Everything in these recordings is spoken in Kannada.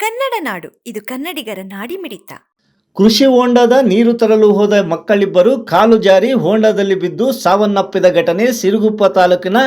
ಕನ್ನಡ ನಾಡು, ಇದು ಕನ್ನಡಿಗರ ನಾಡಿ ಮಿಡಿತ ಕೃಷಿ ಹೊಂಡದ ನೀರು ತರಲು ಹೋದ ಮಕ್ಕಳಿಬ್ಬರು ಕಾಲು ಜಾರಿ ಹೊಂಡದಲ್ಲಿ ಬಿದ್ದು ಸಾವನ್ನಪ್ಪಿದ ಘಟನೆ ಸಿರುಗುಪ್ಪ ತಾಲೂಕಿನ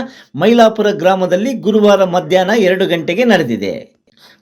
ಮೈಲಾಪುರ ಗ್ರಾಮದಲ್ಲಿ ಗುರುವಾರ ಮಧ್ಯಾಹ್ನ ಎರಡು ಗಂಟೆಗೆ ನಡೆದಿದೆ.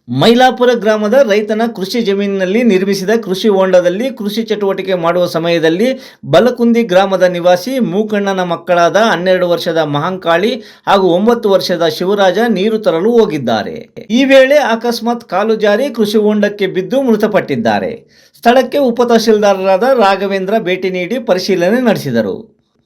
ಮೈಲಾಪುರ ಗ್ರಾಮದ ರೈತನ ಕೃಷಿ ಜಮೀನಿನಲ್ಲಿ ನಿರ್ಮಿಸಿದ ಕೃಷಿ ಹೊಂಡದಲ್ಲಿ ಕೃಷಿ ಚಟುವಟಿಕೆ ಮಾಡುವ ಸಮಯದಲ್ಲಿ ಬಲಕುಂದಿ ಗ್ರಾಮದ ನಿವಾಸಿ ಮೂಕಣ್ಣನ ಮಕ್ಕಳಾದ ಹನ್ನೆರಡು ವರ್ಷದ ಮಹಾಂಕಾಳಿ ಹಾಗೂ ಒಂಬತ್ತು ವರ್ಷದ ಶಿವರಾಜ ನೀರು ತರಲು ಹೋಗಿದ್ದಾರೆ. ಈ ವೇಳೆ ಅಕಸ್ಮಾತ್ ಕಾಲು ಜಾರಿ ಕೃಷಿ ಹೊಂಡಕ್ಕೆ ಬಿದ್ದು ಮೃತಪಟ್ಟಿದ್ದಾರೆ. ಸ್ಥಳಕ್ಕೆ ಉಪತಹಶೀಲ್ದಾರರಾದ ರಾಘವೇಂದ್ರ ಭೇಟಿ ನೀಡಿ ಪರಿಶೀಲನೆ ನಡೆಸಿದರು.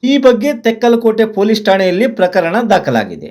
ಈ ಬಗ್ಗೆ ತೆಕ್ಕಲಕೋಟೆ ಪೊಲೀಸ್ ಠಾಣೆಯಲ್ಲಿ ಪ್ರಕರಣ ದಾಖಲಾಗಿದೆ.